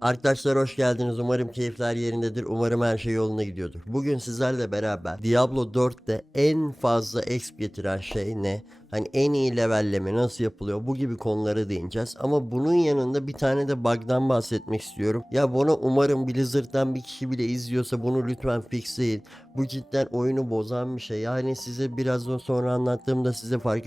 Arkadaşlar hoş geldiniz. Umarım keyifler yerindedir. Umarım her şey yolunda gidiyordur. Bugün sizlerle beraber Diablo 4'te en fazla exp getiren şey ne? Hani en iyi levelleme nasıl yapılıyor? Bu gibi konulara değineceğiz. Ama bunun yanında bir tane de bug'dan bahsetmek istiyorum. Ya bunu umarım Blizzard'dan bir kişi bile izliyorsa bunu lütfen fixleyin. Bu cidden oyunu bozan bir şey. Yani size birazdan sonra anlattığımda size fark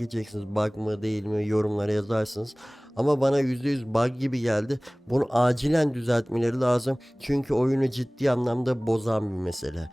edeceksiniz. Bug mı değil mi yorumlara yazarsınız. Ama bana %100 bug gibi geldi. Bunu acilen düzeltmeleri lazım. Çünkü oyunu ciddi anlamda bozan bir mesele.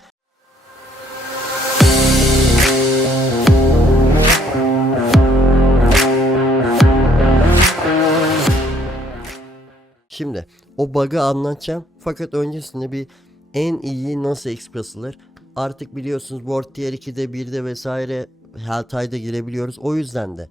Şimdi o bug'ı anlatacağım. Fakat öncesinde bir en iyi nasıl exp kasılır? Artık biliyorsunuz World Tier 2'de 1'de vesaire Helltide'a girebiliyoruz. O yüzden de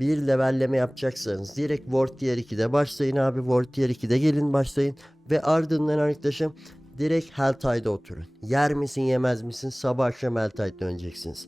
bir levelleme yapacaksanız direkt World Tier 2'de başlayın abi. World Tier 2'de gelin başlayın. Ve ardından arkadaşım direkt Helltide'a oturun. Yer misin yemez misin sabah akşam Helltide döneceksiniz.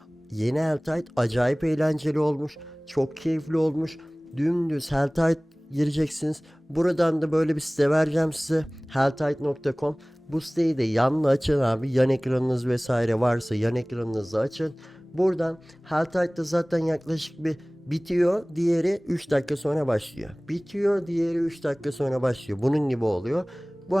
Yeni Helltide acayip eğlenceli olmuş. Çok keyifli olmuş. Dümdüz Helltide gireceksiniz. Buradan da böyle bir site vereceğim size. Helltide.com Bu siteyi de yanına açın abi. Yan ekranınız vesaire varsa yan ekranınızı açın. Buradan Helltide'da zaten yaklaşık bir bitiyor. Diğeri 3 dakika sonra başlıyor. Bitiyor. Diğeri 3 dakika sonra başlıyor. Bunun gibi oluyor. Bu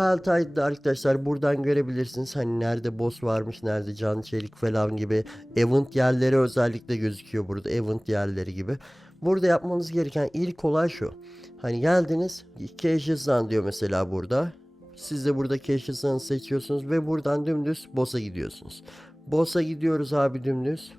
Helltide'da arkadaşlar buradan görebilirsiniz. Hani nerede boss varmış, nerede can çelik falan gibi. Event yerleri özellikle gözüküyor burada. Event yerleri gibi. Burada yapmanız gereken ilk olay şu. Hani geldiniz Casual diyor mesela burada. Siz de burada Casual'ı seçiyorsunuz ve buradan dümdüz boss'a gidiyorsunuz. Boss'a gidiyoruz abi dümdüz.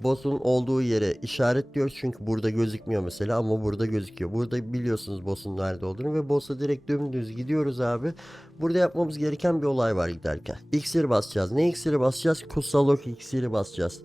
Boss'un olduğu yere işaretliyoruz çünkü burada gözükmüyor mesela ama burada gözüküyor. Burada biliyorsunuz boss'un nerede olduğunu ve boss'a direkt dümdüz gidiyoruz abi. Burada yapmamız gereken bir olay var giderken. İksir basacağız. Ne iksiri basacağız? Kutsal ok iksiri basacağız.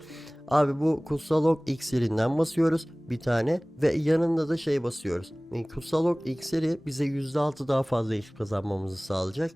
Abi bu kutsal ok iksirinden basıyoruz bir tane ve yanında da şey basıyoruz. Yani kutsal ok iksiri bize %6 daha fazla iş kazanmamızı sağlayacak.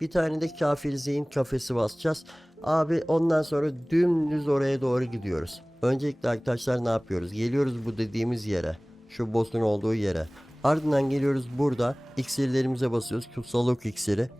Bir tane de kafir zihin kafesi basacağız. Abi ondan sonra dümdüz oraya doğru gidiyoruz. Öncelikle arkadaşlar ne yapıyoruz? Geliyoruz bu dediğimiz yere. Şu boss'un olduğu yere. Ardından geliyoruz burada iksirlerimize basıyoruz. Kutsal ok iksiri.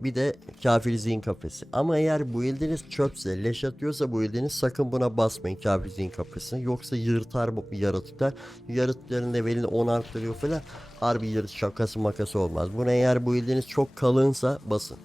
Bir de kafir zihin kafesi. Ama eğer bu ildiniz çöpse, leş atıyorsa bu ildiniz sakın buna basmayın kafir zihin kafesine. Yoksa yırtar bu yaratıklar. Yaratıkların levelini 10 arttırıyor falan. Harbi yırtı şakası makası olmaz. Buna eğer bu ildiniz çok kalınsa basın.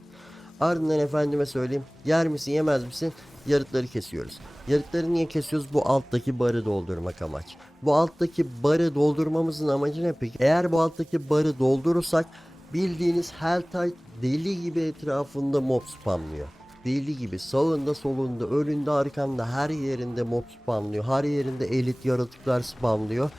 Ardından efendime söyleyeyim. Yer misin yemez misin? Yarıkları kesiyoruz. Yarıkları niye kesiyoruz? Bu alttaki barı doldurmak amaç. Bu alttaki barı doldurmamızın amacı ne peki? Eğer bu alttaki barı doldurursak bildiğiniz Helltide deli gibi etrafında mob spamlıyor. Deli gibi sağında solunda önünde arkanda her yerinde mob spamlıyor. Her yerinde elit yaratıklar spamlıyor.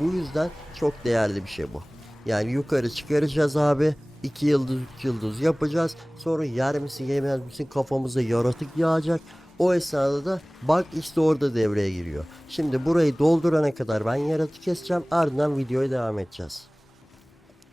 Bu yüzden çok değerli bir şey bu. Yani yukarı çıkaracağız abi. 2 yıldız 3 yıldız yapacağız. Sonra yer misin yemez misin kafamıza yaratık yağacak. O esnada da bak işte orada devreye giriyor. Şimdi burayı doldurana kadar ben yaratık keseceğim. Ardından videoya devam edeceğiz.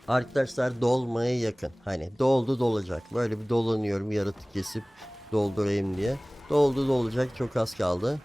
Arkadaşlar dolmaya yakın. Hani doldu dolacak. Böyle bir dolanıyorum yaratık kesip doldurayım diye. Doldu dolacak çok az kaldı.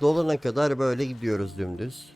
Dolana kadar böyle gidiyoruz dümdüz.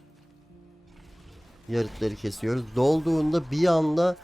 Yarıkları kesiyoruz. Dolduğunda bir anda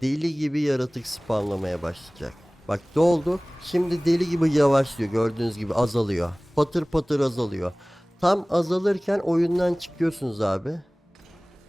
deli gibi yaratık spamlamaya başlayacak. Bak doldu. Şimdi deli gibi yavaşlıyor. Gördüğünüz gibi azalıyor. Patır patır azalıyor. Tam azalırken oyundan çıkıyorsunuz abi.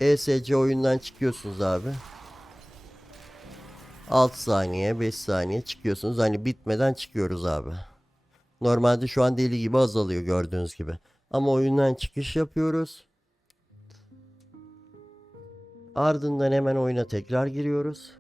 ESC oyundan çıkıyorsunuz abi. 6 saniye 5 saniye çıkıyorsunuz. Hani bitmeden çıkıyoruz abi. Normalde şu an deli gibi azalıyor gördüğünüz gibi. Ama oyundan çıkış yapıyoruz. Ardından hemen oyuna tekrar giriyoruz.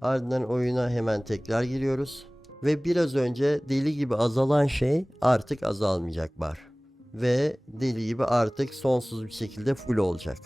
Ardından oyuna hemen tekrar giriyoruz. Ve biraz önce deli gibi azalan şey artık azalmayacak bar. Ve deli gibi artık sonsuz bir şekilde full olacak.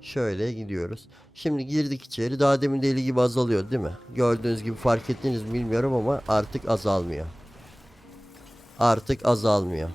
Şöyle gidiyoruz. Şimdi girdik içeri. Daha demin deli gibi azalıyor değil mi? Gördüğünüz gibi fark ettiniz mi bilmiyorum ama artık azalmıyor. Artık azalmıyor.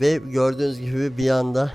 Ve gördüğünüz gibi bir anda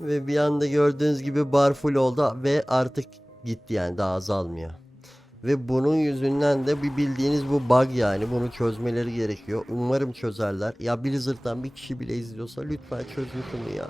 ve bir anda gördüğünüz gibi bar full oldu ve artık gitti yani daha azalmıyor. Ve bunun yüzünden de bir bildiğiniz bu bug yani. Bunu çözmeleri gerekiyor. Umarım çözerler. Ya Blizzard'dan bir kişi bile izliyorsa lütfen çözün şunu ya.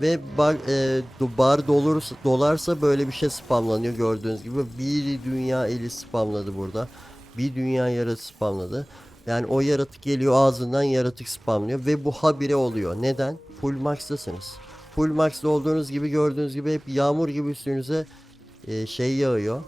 Ve bug, e, bar dolursa, dolarsa böyle bir şey spamlanıyor gördüğünüz gibi. Bir dünya eli spamladı burada. Bir dünya yaratık spamladı. Yani o yaratık geliyor ağzından yaratık spamlıyor ve bu habire oluyor. Neden? Full max'tasınız. Full max'ta olduğunuz gibi gördüğünüz gibi hep yağmur gibi üstünüze e, şey yağıyor.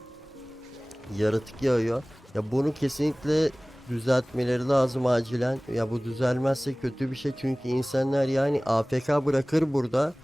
Yaratık yağıyor. Ya bunu kesinlikle düzeltmeleri lazım acilen. Ya bu düzelmezse kötü bir şey çünkü insanlar yani AFK bırakır burada.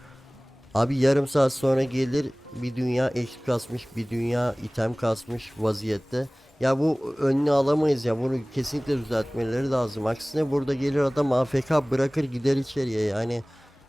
Abi yarım saat sonra gelir bir dünya eksik kasmış, bir dünya item kasmış vaziyette. Ya bu önünü alamayız ya bunu kesinlikle düzeltmeleri lazım. Aksine burada gelir adam AFK bırakır gider içeriye yani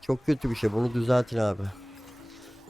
çok kötü bir şey bunu düzeltin abi.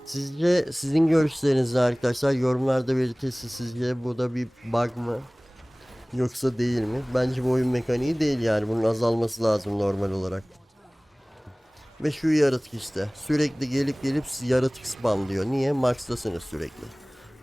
Sizce sizin görüşleriniz arkadaşlar yorumlarda belirtirsin sizce bu da bir bug mı? Yoksa değil mi? Bence bu oyun mekaniği değil yani bunun azalması lazım normal olarak. Ve şu yaratık işte. Sürekli gelip gelip yaratık spamlıyor. Niye? Max'tasınız sürekli.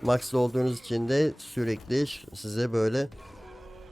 Max'ta olduğunuz için de sürekli size böyle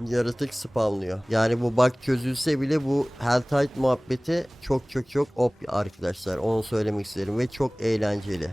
yaratık spamlıyor. Yani bu bug çözülse bile bu Helltide muhabbeti çok çok çok op arkadaşlar. Onu söylemek isterim ve çok eğlenceli.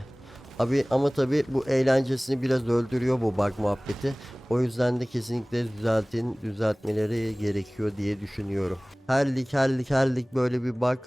Abi ama tabi bu eğlencesini biraz öldürüyor bu bug muhabbeti. O yüzden de kesinlikle düzeltin, düzeltmeleri gerekiyor diye düşünüyorum. Her lig her lig her lig böyle bir bug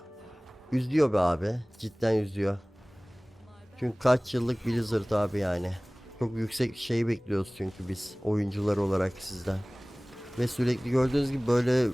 Üzüyor be abi. Cidden üzüyor. Çünkü kaç yıllık Blizzard abi yani. Çok yüksek şey bekliyoruz çünkü biz oyuncular olarak sizden. Ve sürekli gördüğünüz gibi böyle,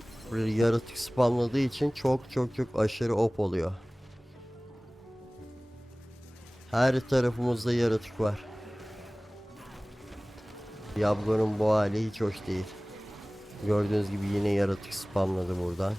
yaratık spamladığı için çok çok çok aşırı op oluyor. Her tarafımızda yaratık var. Diablo'nun bu hali hiç hoş değil. Gördüğünüz gibi yine yaratık spamladı buradan.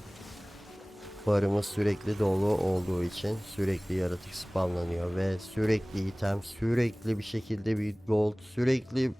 Barımız sürekli dolu olduğu için sürekli yaratık spamlanıyor ve sürekli item sürekli bir şekilde bir gold sürekli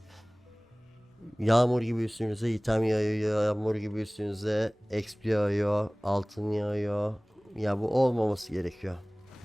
yağmur gibi üstünüze item yağıyor yağmur gibi üstünüze XP yağıyor altın yağıyor ya bu olmaması gerekiyor.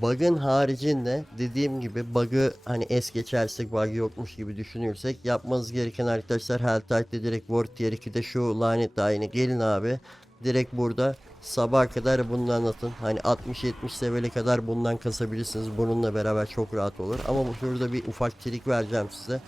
Bug'ın haricinde dediğim gibi bug'ı hani es geçersek bug yokmuş gibi düşünürsek yapmanız gereken arkadaşlar Helltide'de direkt World Tier 2'de şu lanet ayine gelin abi direkt burada sabaha kadar bunu anlatın. Hani 60-70 seviyele kadar bundan kasabilirsiniz. Bununla beraber çok rahat olur. Ama bu şurada bir ufak trik vereceğim size.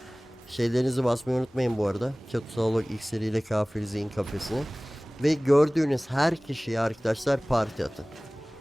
Şeylerinizi basmayı unutmayın bu arada. Çatüsalog iksiri ile kafir zihin kafesini. Ve gördüğünüz her kişiye arkadaşlar parti atın.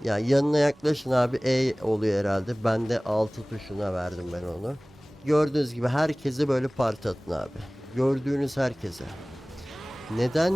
Yani yanına yaklaşın abi E oluyor herhalde. Ben de 6 tuşuna verdim ben onu. Gördüğünüz gibi herkese böyle parti atın abi. Gördüğünüz herkese. Neden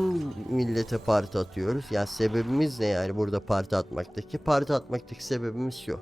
millete parti atıyoruz? Ya sebebimiz ne yani burada parti atmaktaki? Parti atmaktaki sebebimiz şu.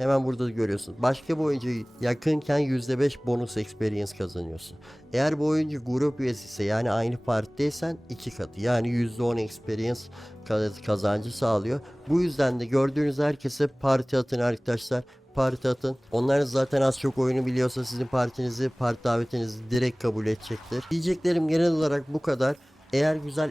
Hemen burada görüyorsun. Başka bir oyuncu yakınken %5 bonus experience kazanıyorsun. Eğer bu oyuncu grup üyesi ise yani aynı partideysen iki katı yani %10 experience ka- kazancı sağlıyor. Bu yüzden de gördüğünüz herkese parti atın arkadaşlar. Parti atın. Onlar zaten az çok oyunu biliyorsa sizin partinizi, parti davetinizi direkt kabul edecektir. Diyeceklerim genel olarak bu kadar. Eğer güzel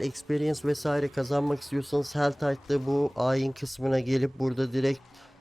experience vesaire kazanmak istiyorsanız Helltide'da bu ayin kısmına gelip burada direkt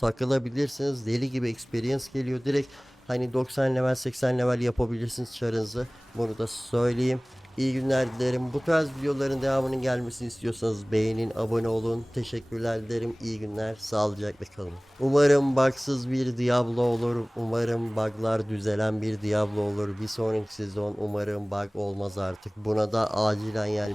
takılabilirsiniz. Deli gibi experience geliyor. Direkt hani 90 level 80 level yapabilirsiniz çarınızı. Bunu da söyleyeyim. İyi günler dilerim. Bu tarz videoların devamının gelmesini istiyorsanız beğenin, abone olun. Teşekkürler dilerim. İyi günler. Sağlıcakla kalın. Umarım bugsız bir Diablo olur. Umarım buglar düzelen bir Diablo olur. Bir sonraki sezon umarım bug olmaz artık. Buna da acilen yani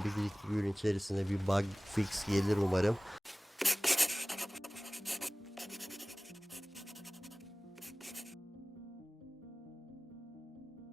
bir iki gün içerisinde bir bug fix gelir umarım.